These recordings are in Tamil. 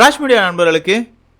ராஷ் மீடியா நண்பர்களுக்கு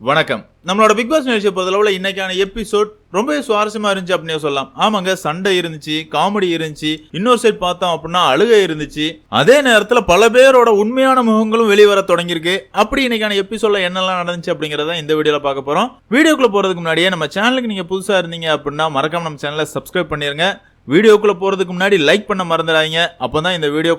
வணக்கம். நம்மளோட பிக் பாஸ் நிகழ்ச்சியை பொறுத்தளவில் இன்னைக்கான எபிசோட் ரொம்பவே சுவாரஸ்யமா இருந்துச்சு அப்படின்னு சொல்லலாம். ஆமாங்க சண்டை இருந்துச்சு காமெடி இருந்துச்சு இன்னொரு சைட் பார்த்தோம் அப்படின்னா அழுகை இருந்துச்சு. அதே நேரத்தில் பல பேரோட உண்மையான முகங்களும் வெளிவர தொடங்கியிருக்கு. அப்படி இன்னைக்கான எபிசோட்ல என்னெல்லாம் நடந்துச்சு அப்படிங்கிறத இந்த வீடியோல பார்க்க போறோம். வீடியோக்குள்ள போறதுக்கு முன்னாடியே நம்ம சேனலுக்கு நீங்க புதுசா இருந்தீங்க அப்படின்னா மறக்காம நம்ம சேனலை சப்ஸ்கிரைப் பண்ணிருங்க. வீடியோக்குள்ளே போகிறதுக்கு முன்னாடி லைக் பண்ண மறந்துடாதீங்க. அப்பதான் இந்த வீடியோ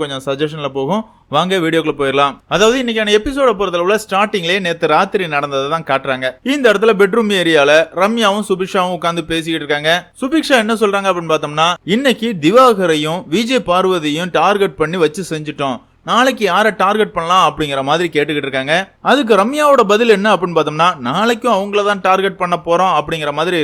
கொஞ்சம் சஜஷனில் போகும். வாங்க வீடியோக்குள்ள போயிடலாம். அதாவது இன்னைக்கான எபிசோட பொறுத்தளவுல ஸ்டார்டிங்லேயே நேற்று ராத்திரி நடந்ததை தான் காட்டுறாங்க. இந்த இடத்துல பெட்ரூம் ஏரியால ரம்யாவும் சுபிக்ஷாவும் உட்காந்து பேசிக்கிட்டு இருக்காங்க. சுபிக்ஷா என்ன சொல்றாங்க அப்படின்னு பார்த்தோம்னா இன்னைக்கு திவாகரையும் விஜய் பார்வதியும் டார்கெட் பண்ணி வச்சு செஞ்சுட்டோம். நாளைக்கு யாரை டார்கெட் பண்ணலாம் அப்படிங்கிற மாதிரி கேட்டுக்கிட்டு இருக்காங்க. அதுக்கு ரம்யாவோட பதில் என்ன அப்படின்னு பார்த்தோம்னா நாளைக்கும் அவங்கள தான் டார்கெட் பண்ண போறோம் அப்படிங்கிற மாதிரி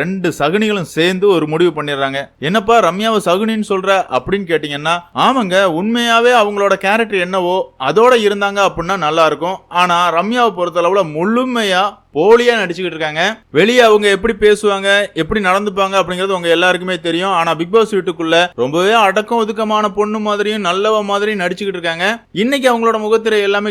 ரெண்டு சகுனிகளும் சேர்ந்து ஒரு முடிவு பண்ணிடுறாங்க. என்னப்பா ரம்யாவை சகுனின்னு சொல்ற அப்படின்னு கேட்டீங்கன்னா ஆமாங்க உண்மையாவே அவங்களோட கேரக்டர் என்னவோ அதோட இருந்தாங்க அப்படின்னா நல்லா இருக்கும். ஆனா ரம்யாவை பொறுத்தளவுல முழுமையா போலியாக நடிச்சுக்கிட்டு இருக்காங்க. வெளியே அவங்க எப்படி பேசுவாங்க எப்படி நடந்துப்பாங்க அப்படிங்கிறது உங்க எல்லாருக்குமே தெரியும். ஆனா பிக் பாஸ் வீட்டுக்குள்ள ரொம்பவே அடக்கம் ஒதுக்கமான பொண்ணு மாதிரியும் நல்லவ மாதிரியும் நடிச்சுக்கிட்டு இருக்காங்க. இன்னைக்கு அவங்களோட முகத்திரை எல்லாமே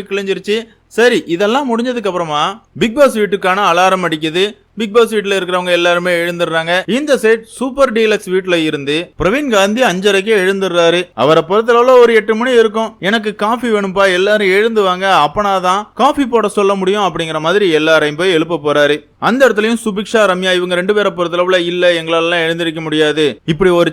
கிழிஞ்சிருச்சு. சரி இதெல்லாம் முடிஞ்சதுக்கு அப்புறமா பிக் பாஸ் வீட்டுக்கான அலாரம் அடிக்குது. பிக் பாஸ் வீட்ல இருக்கிறவங்க எல்லாருமே எழுந்துடுறாங்க. இந்த செட் சூப்பர் டீலக்ஸ் வீட்ல இருந்து பிரவீன் காந்தி அஞ்சரைக்கே எழுந்துடுறாரு. அவரை பொறுத்தளவுல ஒரு எட்டு மணி இருக்கும். எனக்கு காஃபி வேணும்பா எல்லாரும் எழுந்துவாங்க. அப்பனாதான் காஃபி போட சொல்ல முடியும் அப்படிங்கிற மாதிரி எல்லாரையும் போய் எழுப்ப போறாரு. அந்த இடத்துலயும் சுபிக்ஷா ரம்யா இவங்க ரெண்டு பேரை பொறுத்தளவுல இல்ல எங்களால எழுந்திருக்க முடியாது. இப்படி ஒரு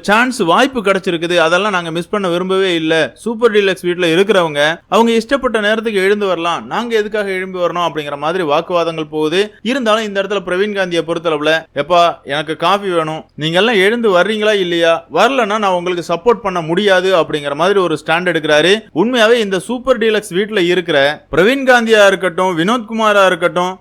சான்ஸ் வாய்ப்பு கிடைச்சிருக்குது. அதெல்லாம் நாங்க மிஸ் பண்ண விரும்பவே இல்ல. சூப்பர் டீலக்ஸ் வீட்டுல இருக்கிறவங்க அவங்க இஷ்டப்பட்ட நேரத்துக்கு எழுந்து வரலாம். நாங்க எதுக்காக எழும்பி வரணும் அப்படிங்கிற மாதிரி வாக்குவாதங்கள் போகுது. இருந்தாலும் இந்த இடத்துல பிரவீன் காந்தியை பொறுத்தளவுல எப்பா எனக்கு காஃபி வேணும். நீங்க எல்லாம் எழுந்து வர்றீங்களா இல்லையா? வரலன்னா நான் உங்களுக்கு சப்போர்ட் பண்ண முடியாது அப்படிங்கிற மாதிரி ஒரு ஸ்டாண்ட் எடுக்கிறாரு. உண்மையாவே இந்த சூப்பர் டீலக்ஸ் வீட்டுல இருக்கிற பிரவீன் காந்தியா இருக்கட்டும் வினோத்குமாரா இருக்கட்டும்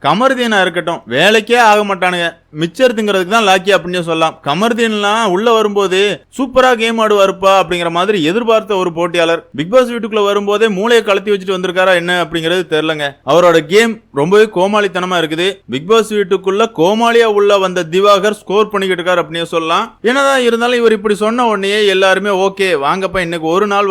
கமர்தீனா இருக்கட்டும் வேலைக்கே ஆக மாட்டானுங்க. மிச்சர்துங்கிறதுக்கு தான் லாக்கி அப்படின்னு சொல்லலாம். கமர்தீன்லாம் உள்ள வரும்போது சூப்பரா கேம் ஆடுவாருப்பா அப்படிங்கிற மாதிரி எதிர்பார்த்த ஒரு போட்டியாளர். பிக் பாஸ் வீட்டுக்குள்ள வரும்போதே மூளையை கலத்தி வச்சுட்டு வந்திருக்காரா என்ன அப்படிங்கிறது தெரியலங்க. அவரோட கேம் ரொம்பவே கோமாளித்தனமா இருக்குது. பிக் பாஸ் வீட்டுக்குள்ள கோமாளியா உள்ள வந்த திவாகர் ஸ்கோர் பண்ணிக்கிட்டு இருக்காரு அப்படின்னு சொல்லலாம். என்னதான் இருந்தாலும் இவர் இப்படி சொன்ன உடனே எல்லாருமே ஓகே வாங்கப்பா இன்னைக்கு ஒரு நாள்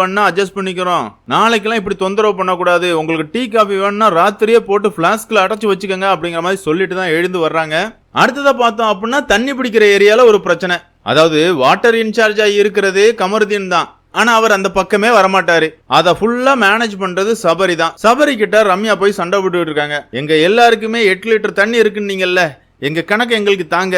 வேணா அட்ஜஸ்ட் பண்ணிக்கிறோம். நாளைக்கெல்லாம் இப்படி தொந்தரவு பண்ணக்கூடாது. உங்களுக்கு டீ காஃபி வேணும்னா ராத்திரியே போட்டு பிளாஸ்க்ல அடைச்சு வச்சுக்கோங்க அப்படிங்கிற மாதிரி சொல்லிட்டு தான் எழுந்து வர்றாங்க. அடுத்ததை பார்த்தோம் அப்படின்னா தண்ணி பிடிக்கிற ஏரியால ஒரு பிரச்சனை. அதாவது வாட்டர் இன்சார்ஜாக இருக்கிறது கமருதீன் தான். ஆனா அவர் அந்த பக்கமே வரமாட்டாரு. அதை ஃபுல்லா மேனேஜ் பண்றது சபரி தான். சபரி கிட்ட ரம்யா போய் சண்டை போட்டுட்டு இருக்காங்க. எங்க எல்லாருக்குமே எட்டு லிட்டர் தண்ணி இருக்குன்னீங்கல்ல எங்கள் கணக்கு எங்களுக்கு தாங்க.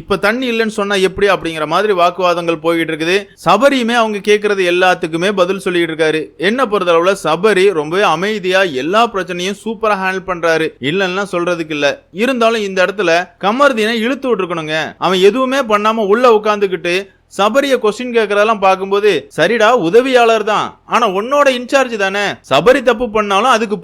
இப்போ தண்ணி இல்லைன்னு சொன்னால் எப்படி அப்படிங்கிற மாதிரி வாக்குவாதங்கள் போய்கிட்டு இருக்குது. சபரியுமே அவங்க கேட்குறது எல்லாத்துக்குமே பதில் சொல்லிட்டு இருக்காரு. என்ன பொறுத்தளவுல சபரி ரொம்பவே அமைதியாக எல்லா பிரச்சனையும் சூப்பராக ஹேண்டில் பண்ணுறாரு இல்லைன்னா சொல்கிறதுக்கு இல்லை. இருந்தாலும் இந்த இடத்துல கமர்தீனை இழுத்து விட்டுருக்கணுங்க. அவன் எதுவுமே பண்ணாமல் உள்ளே உட்காந்துக்கிட்டு சபரிய கொஸ்டின் கேட்கறதெல்லாம் பார்க்கும்போது சரிடா உதவியாளர் தான். ஆனா உன்னோட இன்சார்ஜ் தானே. சபரி தப்பு பண்ணாலும் அதுக்கு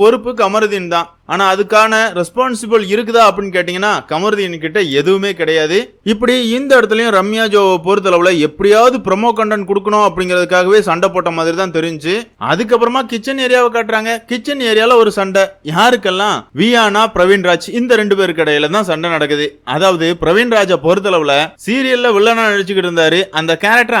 பொறுப்பு கமருதீன் தான். ஆனால் அதுக்கான ரெஸ்பான்சிபிள் இருக்குதா அப்படின்னு கேட்டிங்கன்னா கமருதீன் கிட்ட எதுவுமே கிடையாது. இப்படி இந்த இடத்துலையும் ரம்யா ஜோவை பொறுத்தளவில் எப்படியாவது ப்ரொமோ கண்டென்ட் கொடுக்கணும் அப்படிங்கிறதுக்காகவே சண்டை போட்ட மாதிரி தான் தெரிஞ்சு அதுக்கப்புறமா கிச்சன் ஏரியாவை காட்டுறாங்க. கிச்சன் ஏரியாவில் ஒரு சண்டை. யாருக்கெல்லாம்? வியானா பிரவீன்ராஜ் இந்த ரெண்டு பேருக்கு இடையில தான் சண்டை நடக்குது. அதாவது பிரவீன்ராஜை பொறுத்தளவில் சீரியல்ல வில்லனா நடிச்சுக்கிட்டு இருந்தாரு. அந்த கேரக்டர்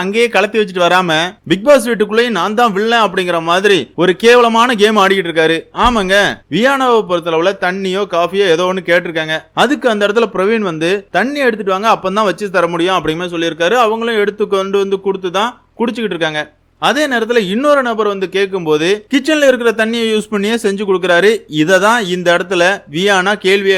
அங்கேயே கலத்தி வச்சுட்டு வராம பிக் பாஸ் வீட்டுக்குள்ளேயும் நான் தான் வில்லன் அப்படிங்கிற மாதிரி ஒரு கேவலமான கேம் ஆடிக்கிட்டு இருக்காரு. ஆமாங்க வியானாவை பொறுத்தளவுல தண்ணியோ காஃபியோ ஏதோ ஒன்று கேட்டிருக்காங்க. அதுக்கு அந்த இடத்துல பிரவீன் வந்து தண்ணி எடுத்துட்டு வாங்க அப்பதான் வச்சு தர முடியும் அப்படிங்கிற சொல்லியிருக்காரு. அவங்களும் எடுத்து கொண்டு வந்து கொடுத்து தான் குடிச்சுக்கிட்டு இருக்காங்க. அதே நேரத்தில் இன்னொரு நபர் வந்து கேட்கும்போது கிச்சன்ல இருக்கிற தண்ணியை யூஸ் பண்ணியே செஞ்சு கொடுக்குறாரு. இதை தான் இந்த இடத்துல வியானா கேள்வியை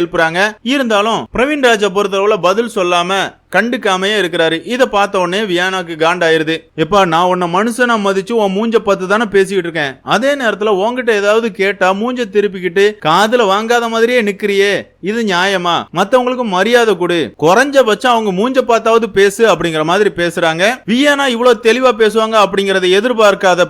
எழுப்புறாங்க. இருந்தாலும் பிரவீன் ராஜை பொறுத்தளவுல பதில் சொல்லாம கண்டுக்காமையே இருக்கிறாரு. இதை பார்த்த உடனே வியானாக்கு காண்டாயிருது. எப்பா நான் உன்னை மனுஷனா மதிச்சு உன் மூஞ்ச பார்த்து தானே பேசிக்கிட்டு இருக்கேன். அதே நேரத்துல உன்கிட்ட ஏதாவது கேட்டா மூஞ்ச திருப்பிக்கிட்டு காதுல வாங்காத மாதிரியே நிக்கிறியே. இது நியாயமா? மத்தவங்களுக்கு மரியாதை கொடு. குறைஞ்சபட்சம் அவங்க மூஞ்ச பார்த்தாவது பேசு அப்படிங்கிற மாதிரி பேசுறாங்க. வியானா இவ்வளவு தெளிவா பேசுவாங்க அப்படிங்கறத எதிர்பார்க்காத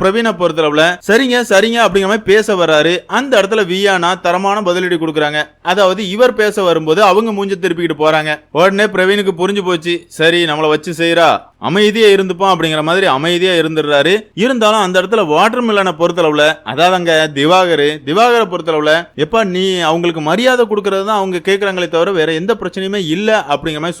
பிரவீனை பொறுத்தளவுல சரிங்க சரிங்க அப்படிங்கிற மாதிரி பேச வர்றாரு. அந்த இடத்துல வியானா தரமான பதிலடி கொடுக்குறாங்க. அதாவது இவர் பேச வரும்போது அவங்க மூஞ்ச திருப்பிக்கிட்டு போறாங்க. உடனே பிரவீனுக்கு புரிஞ்சு போச்சு. சரி நம்மளை வச்சு செய்யறா அமைதியா இருந்துப்போம் அப்படிங்கிற மாதிரி அமைதியா இருந்துடுறாரு. இருந்தாலும் அந்த இடத்துல வாட்டர் மில்லனை பொறுத்தளவுல அதாவதுங்க திவாகர். திவாகரை பொறுத்தளவுல எப்பா நீ அவங்களுக்கு மரியாதை கொடுக்கறது தான் அவங்க கேட்கறாங்களே தவிர வேற எந்த பிரச்சனையுமே இல்ல அப்படிங்கிற மாதிரி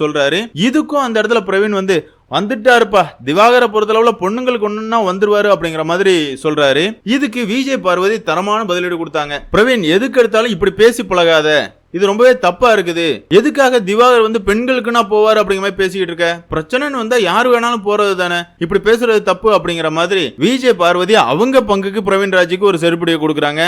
சொல்றாரு. இதுக்கும் அந்த இடத்துல பிரவீன் வந்து வந்துட்டாருப்பா. திவாகரை பொறுத்தளவுல பொண்ணுங்களுக்கு ஒண்ணுன்னா வந்துருவாரு அப்படிங்கிற மாதிரி சொல்றாரு. இதுக்கு விஜய் பார்வதி தரமான பதிலீடு கொடுத்தாங்க. பிரவீன் எதுக்கு எடுத்தாலும் இப்படி பேசி பழகாத. இது ரொம்பவே தப்பா இருக்குது. எதுக்காக திவாகர் வந்து பெண்களுக்குன்னா போவார் அப்படிங்கிற மாதிரி பேசிக்கிட்டு இருக்க? பிரச்சனைன்னு வந்தா யார் வேணாலும் போறது தானே. இப்படி பேசுறது தப்பு அப்படிங்கிற மாதிரி விஜய் பார்வதி அவங்க பங்குக்கு பிரவீன் ராஜுக்கு ஒரு செருப்படியை கொடுக்குறாங்க.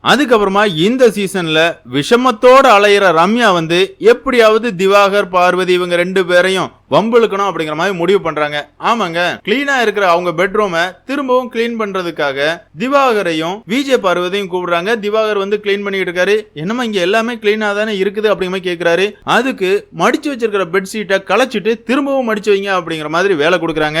அதுக்கப்புறமா இந்த சீசன்ல விஷமத்தோட அலையிற ரம்யா வந்து எப்படியாவது திவாகர் பார்வதி இவங்க ரெண்டு பேரையும் வம்பிழுக்கணும் அப்படிங்கிற மாதிரி முடிவு பண்றாங்க. ஆமாங்க. கிளீனா இருக்கிற அவங்க பெட்ரூமை திரும்பவும் கிளீன் பண்றதுக்காக திவாகரையும் விஜே பார்வதியும் கூப்பிடுறாங்க. திவாகர் வந்து கிளீன் பண்ணிட்டு இருக்காரு. என்னமா இங்க எல்லாமே கிளீனா தானே இருக்குது அப்படிங்கிற மாதிரி கேக்குறாரு. அதுக்கு மடிச்சு வச்சிருக்கிற பெட்ஷீட்டை களைச்சிட்டு திரும்பவும் மடிச்சு வைங்க அப்படிங்கிற மாதிரி வேலை கொடுக்குறாங்க.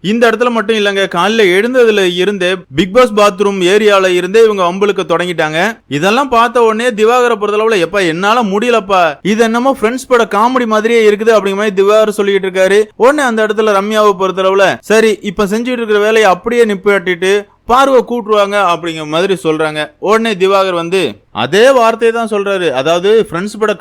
இந்த இடத்துல மட்டும் இல்லங்க. காலைல எழுந்ததுல இருந்தே பிக் பாஸ் பாத்ரூம் ஏரியால இருந்தே இவங்க வம்புளுக்கு தொடங்கிட்டாங்க. இதெல்லாம் பார்த்த உடனே திவாகரை பொறுத்தளவுல எப்ப என்னால முடியலப்பா. இது என்னமோ ஃப்ரெண்ட்ஸ் பட காமெடி மாதிரியே இருக்குது அப்படிங்கிற மாதிரி திவாகர் சொல்லிட்டு இருக்காரு. உடனே அந்த இடத்துல ரம்யாவை பொறுத்தளவுல சரி இப்ப செஞ்சுட்டு இருக்கிற வேலையை அப்படியே நிப்பாட்டிட்டு பார்வை கூட்டுருவாங்க அப்படிங்கிற மாதிரி சொல்றாங்க. உடனே திவாகர் வந்து அதே வார்த்தையை தான் சொல்றாரு. அதாவது ஃப்ரெண்ட்ஸ் பட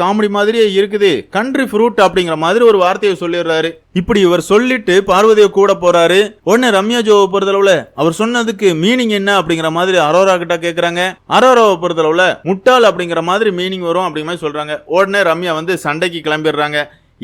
காமெடி மாதிரியே இருக்குது. கண்ட்ரி ஃப்ரூட் அப்படிங்கிற மாதிரி ஒரு வார்த்தையை சொல்லிடுறாரு. இப்படி இவர் சொல்லிட்டு பார்வதியை கூட போறாரு. உடனே ரம்யா ஜோவை பொறுத்தளவுல அவர் சொன்னதுக்கு மீனிங் என்ன அப்படிங்கிற மாதிரி அரோரா கிட்ட கேக்குறாங்க. அரோராவை பொறுத்தளவுல முட்டாள் அப்படிங்கிற மாதிரி மீனிங் வரும் அப்படிங்கிற மாதிரி சொல்றாங்க. உடனே ரம்யா வந்து சண்டைக்கு கிளம்பிடுறாங்க.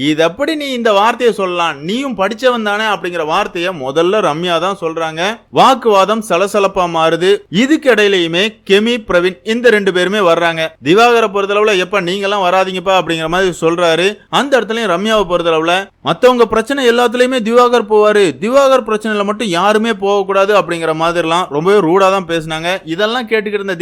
இது எப்படி நீ இந்த வார்த்தையை சொல்லலாம். நீயும் படிச்சவன் தானே அப்படிங்கிற வார்த்தையை முதல்ல ரம்யா தான் சொல்றாங்க. வாக்குவாதம் சலசலப்பா மாறுது. இதுக்கு இடையிலயுமே கெமி பிரவீன் இந்த ரெண்டு பேருமே வர்றாங்க. திவாகரை பொறுத்தளவுல எப்ப நீங்க எல்லாம் வராதீங்கப்பா அப்படிங்கிற மாதிரி சொல்றாரு. அந்த இடத்துலயும் ரம்யாவை பொறுத்தளவுல மத்தவங்க பிரச்சனை எல்லாத்துலயுமே திவாகர் போவாரு. திவாகர் பிரச்சனையில மட்டும் யாருமே போகக்கூடாது அப்படிங்கிற மாதிரிலாம் ரொம்பவே ரூடா தான் பேசினாங்க. இதெல்லாம் கேட்டுக்கிட்டு இருந்த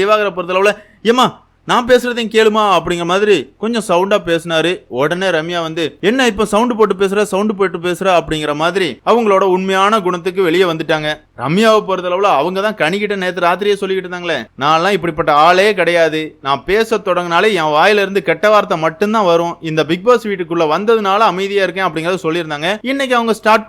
திவாகரை பொறுத்தளவுல ஏமா நான் பேசுறதையும் கேளுமா அப்படிங்கிற மாதிரி கொஞ்சம் சவுண்டா பேசினாரு. உடனே ரம்யா வந்து என்ன இப்ப சவுண்டு போட்டு பேசுற? சவுண்டு போட்டு பேசுற? அப்படிங்கிற மாதிரி அவங்களோட உண்மையான குணத்துக்கு வெளியே வந்துட்டாங்க. ரம்யாவை பொறுத்தளவுல அவங்க தான் கணிக்கிட்ட நேற்று ராத்திரியே சொல்லிக்கிட்டு இருந்தாங்களே. நான்லாம் இப்படிப்பட்ட ஆளே கிடையாது. நான் பேச தொடங்கினாலே என் வாயிலிருந்து கெட்ட வார்த்தை மட்டும்தான் வரும். இந்த பிக் பாஸ் வீட்டுக்குள்ள வந்ததுனால அமைதியா இருக்கேன் அப்படிங்கறத சொல்லியிருந்தாங்க. இன்னைக்கு அவங்க ஸ்டார்ட்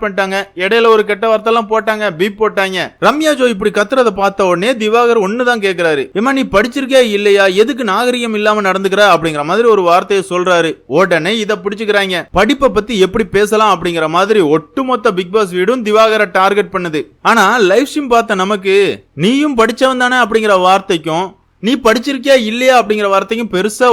பண்ணிட்டாங்க. இடையில ஒரு கெட்ட வார்த்தை எல்லாம் போட்டாங்க பீப் போட்டாங்க. ரம்யா ஜோ இப்படி கத்துறத பார்த்த உடனே திவாகர் ஒண்ணுதான் கேக்குறாரு. ஏமா நீ படிச்சிருக்கே இல்லையா? எதுக்கு நாகரிகம் இல்லாம நடந்துக்கிற? அப்படிங்கிற மாதிரி ஒரு வார்த்தையை சொல்றாரு. உடனே இதை பிடிச்சுக்கிறாங்க. படிப்பை பத்தி எப்படி பேசலாம்? அப்படிங்கிற மாதிரி ஒட்டுமொத்த பிக் பாஸ் வீடும் திவாகரை டார்கெட் பண்ணுது. ஆனா லைவ் ஸ்ட்ரீம் பார்த்த நமக்கு நீயும் படிச்சவன் தானே? அப்படிங்கிற வார்த்தைக்கும் நீ படிச்சிருக்கியா இல்லையா? அப்படிங்கிற வார்த்தைக்கும் பெருசா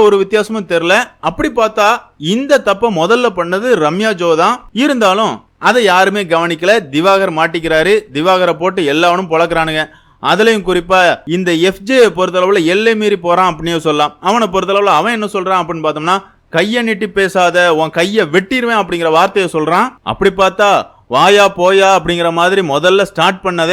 ஒரு வித்தியாசமும் தெரியல. அப்படி பார்த்தா இந்த தப்பை முதல்ல பண்ணது ரம்யா ஜோ தான். இருந்தாலும் அதை யாருமே கவனிக்கல. திவாகர் மாட்டிக்கிறாரு. திவாகரை போட்டு எல்லாவனும் பொழக்கிறானுங்க. அதுலயும் குறிப்பா இந்த எஃப்ஜே பொறுத்தளவுல எல்லை மீறி போறான் அப்படின்னு சொல்லலாம். அவனை பொறுத்தளவுல அவன் என்ன சொல்றான் அப்படின்னு பார்த்தோம்னா கையை நீட்டி பேசாத உன் கையை வெட்டிடுவேன் அப்படிங்கிற வார்த்தையை சொல்றான். அப்படி பார்த்தா வாயா போயா அப்படிங்கிற மாதிரி முதல்ல ஸ்டார்ட் பண்ணதே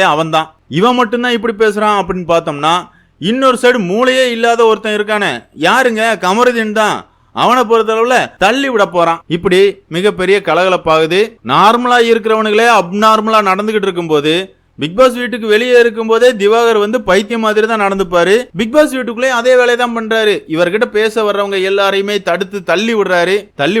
அவன் தான் இவன் மட்டும்தான் இப்படி பேசுகிறான் அப்படின்னு பார்த்தோம்னா இன்னொரு சைடு மூளையே இல்லாத ஒருத்தன் இருக்கானே. யாருங்க? கமருதீன் தான். அவனை பொறுத்தளவில் தள்ளி விட போறான். இப்படி மிகப்பெரிய கலகலப்பாகுது. நார்மலா இருக்கிறவனுங்களே அப்நார்மலா நடந்துகிட்டு இருக்கும்போது பிக் பாஸ் வீட்டுக்கு வெளியே இருக்கும் போதே திவாகர் வந்து பைத்தியம் மாதிரி தான் நடந்துப்பாரு. பிக் பாஸ் வீட்டுக்குள்ளே அதே வேலையை தான் பண்றாரு. இவர்கிட்ட பேச வர்றவங்க எல்லாரையுமே தடுத்து தள்ளி விடுறாரு. தள்ளி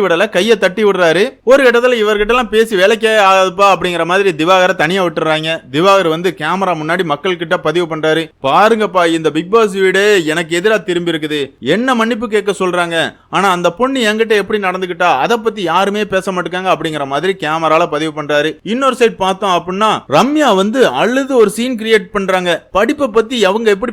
விடல கையை தட்டி விடுறாரு. ஒரு இடத்துல இவர்கிட்ட எல்லாம் பேசி வேலைக்கே ஆகாதுப்பா அப்படிங்கிற மாதிரி திவாகரை தனியா விட்டுறாங்க. திவாகர் வந்து கேமரா முன்னாடி மக்கள் கிட்ட பதிவு பண்றாரு. பாருங்கப்பா இந்த பிக் பாஸ் வீடு எனக்கு எதிராக திரும்பி இருக்குது. என்ன மன்னிப்பு கேட்க சொல்றாங்க? ஆனா அந்த பொண்ணு என்கிட்ட எப்படி நடந்துகிட்டா அதை பத்தி யாருமே பேச மாட்டேங்க அப்படிங்கிற மாதிரி கேமரால பதிவு பண்றாரு. இன்னொரு சைட் பார்த்தோம் அப்படின்னா ரம்யா வந்து அழுது ஒரு சீன் கிரியேட் பண்றாங்க. படிப்பை பத்தி அவங்க எப்படி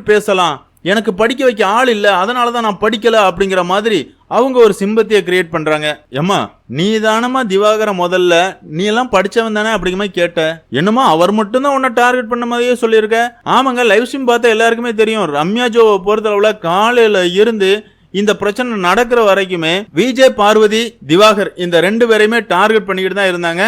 பேசலாம்? எனக்கு படிக்க வைக்க ஆள் இல்ல அதனால தான் நான் படிக்கல அப்படிங்கிற மாதிரி அவங்க ஒரு சிம்பத்தியை கிரியேட் பண்றாங்க. ஏம்மா நீ தானமா திவாகர முதல்ல நீ எல்லாம் படிச்சவன் தானே அப்படிங்கிற மாதிரி கேட்ட. என்னமோ அவர் மட்டும் தான் உன்னை டார்கெட் பண்ண மாதிரியே சொல்லியிருக்க? ஆமாங்க லைவ் ஸ்ட்ரீம் பார்த்தா எல்லாருக்குமே தெரியும். ரம்யா ஜோவை பொறுத்தளவுல காலையில இருந்து இந்த பிரச்சனை நடக்கிற வரைக்குமே விஜய் பார்வதி திவாகர் இந்த ரெண்டு பேரையுமே டார்கெட் பண்ணிக்கிட்டு தான் இருந்தாங்க.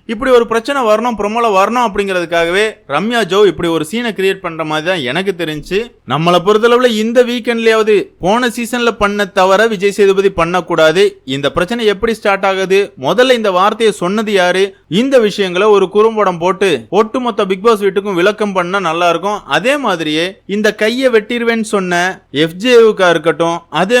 இப்படி ஒரு பிரச்சனை வரணும் பிரமோல வரணும் அப்படிங்கிறதுக்காகவே ரம்யா ஜோ இப்படி ஒரு சீனை கிரியேட் பண்ற மாதிரி தான் எனக்கு தெரிஞ்சு நம்மளை பொறுத்தளவுல இந்த வீக்கெண்ட்லயாவது போன சீசன்ல பண்ண தவிர விஜய் சேதுபதி பண்ணக்கூடாது. இந்த பிரச்சனை எப்படி ஸ்டார்ட் ஆகுது? முதல்ல இந்த வார்த்தையை சொன்னது யாரு? இந்த விஷயங்களை ஒரு குறும்படம் போட்டு ஒட்டுமொத்த பிக் பாஸ் வீட்டுக்கும் விளக்கம் பண்ணா நல்லா இருக்கும். அதே மாதிரியே இந்த கையை வெட்டிடுவேன்னு சொன்ன எஃப்ஜேவுக்கா இருக்கட்டும் அதே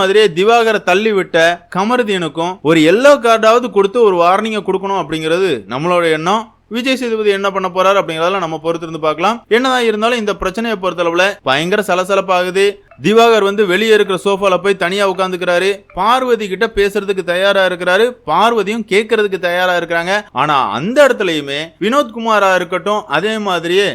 மாதிரியே திவாகரை தள்ளி விட்ட கமருதீனுக்கும் ஒரு எல்லோ கார்டாவது கொடுத்து ஒரு வார்னிங்கை கொடுக்கணும் அப்படிங்கிறது நம்மளோட எண்ணம். விஜய் சேதுபதி என்ன பண்ண போறாரு அப்படிங்கறதெல்லாம் நம்ம பொறுத்து இருந்து பார்க்கலாம். என்னதான் இருந்தாலும் இந்த பிரச்சனையை பொறுத்தளவுல பயங்கர சலசலப்பாகுது. திவாகர் வந்து வெளியே இருக்கிற சோஃபால போய் தனியா உட்காந்துக்கிறாரு பார்வதி கிட்ட பேசுறதுக்கு தயாரா இருக்கிறாரு. பார்வதியும் கேட்கறதுக்கு தயாரா இருக்கிறாங்க. ஆனா அந்த இடத்துலயுமே வினோத்குமாரா இருக்கட்டும் அதே மாதிரியே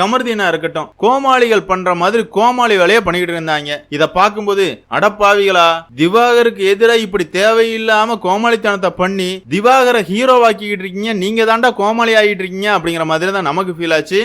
கமர்தீனா இருக்கட்டும். கோமாளிகள் பண்ற மாதிரி கோமாளி வேலையை பண்ணிக்கிட்டு இருந்தாங்க. இதை பார்க்கும்போது அடப்பாவிகளா திவாகருக்கு எதிராக இப்படி தேவையில்லாம கோமாளித்தனத்தை பண்ணி திவாகரை ஹீரோவாக்கிக்கிட்டு இருக்கீங்க நீங்க தாண்டா கோமாளி ஆகிட்டு இருக்கீங்க அப்படிங்கிற மாதிரி தான் நமக்கு ஃபீல் ஆச்சு.